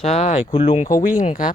ใช่ คุณลุงเขาวิ่งครับ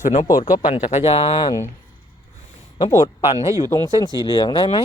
ส่วนน้องโปรดก็ปั่นจักรยาน น้องโปรดปั่นให้อยู่ตรงเส้นสีเหลืองได้ไหม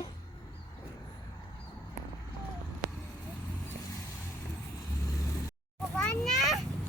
วันนะ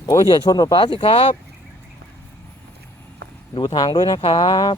โอ้ยอย่าชนป๊าป๊าสิครับ ดูทางด้วยนะครับ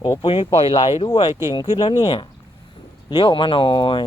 โอ้ปุ้ยปล่อยไหลด้วยเก่งขึ้นแล้วเนี่ย เลี้ยวออกมาหน่อย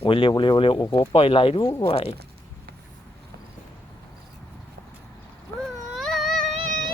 โอ้ยเร็วเร็วเร็วโอ้โหปล่อยไหลด้วย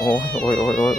โอ้ยโอ้ยโอ้ยโอ้ย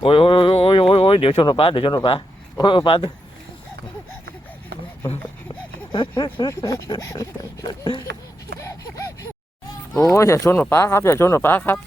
โอ้ยโอ้ยโอ้ยโอ้ยโอ้ยเดี๋ยวชนป๊าป๊าเดี๋ยวชนป๊าป๊าโอ้ยป๊าโอ้ยอย่าชนป๊าป๊าครับอย่าชนป๊าป๊าครับ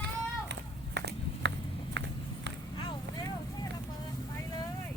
เอาเร็วช่วยระเบิดไปเลย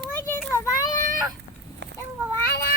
อุ้ยจังกับบ้านนะจังกับบ้านนะ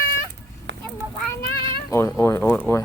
จังกับบ้านนะโอ้ยโอ้ยโอ้ยโอ้ย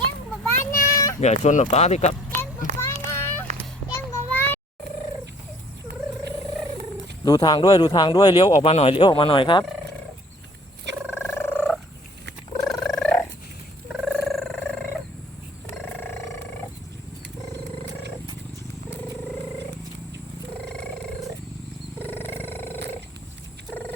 จังกับบ้านนะ อย่าชนป๊าป๊าสิครับจังกับบ้านนะจังกับบ้านดูทางด้วยดูทางด้วยเลี้ยวออกมาหน่อยเลี้ยวออกมาหน่อยครับ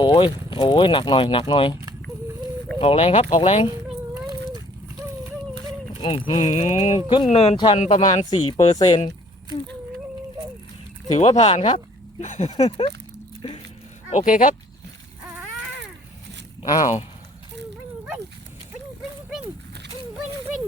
โอ้ยโอ้ยหนักหน่อยหนักหน่อย ออกแรงครับออกแรงอื้อหือขึ้นเนินชันประมาณสี่เปอร์เซนถือว่าผ่านครับ โอเคครับอ่าอ้าววิ่งวิ่งวิ่งวิ่งวิ่งวิ่งวิ่ง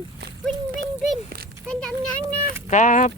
วิ่งวิ่งวิ่งวิ่งวิ่งเป็นจำยังนะครับ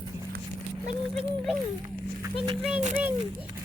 วิ่งวิ่งวิ่งวิ่งวิ่งวิ่ง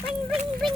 วิ่งวิ่งวิ่งวิ่ง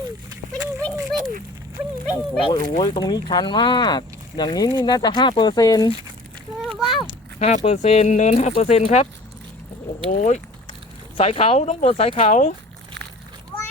วิ่งวิ่งวิ่งวิ่ง โอ้โหวิ่งโอ้ยตรงนี้ชันมาก อย่างนี้นี่น่าจะห้าเปอร์เซนว้าวห้าเปอร์เซนเนินห้าเปอร์เซนครับ โอ้โหสายเขาต้องเปิดสายเขาไว้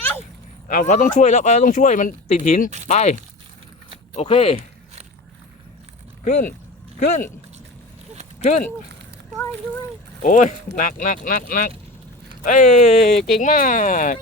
เอาเราต้องช่วยแล้วเราต้องช่วยมันติดหินไป โอเค ขึ้นขึ้น ขึ้นช่วยด้วยโอ้ยหนักหนักหนักหนักเอ้ยเก่งมาก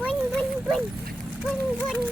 Win, win, win.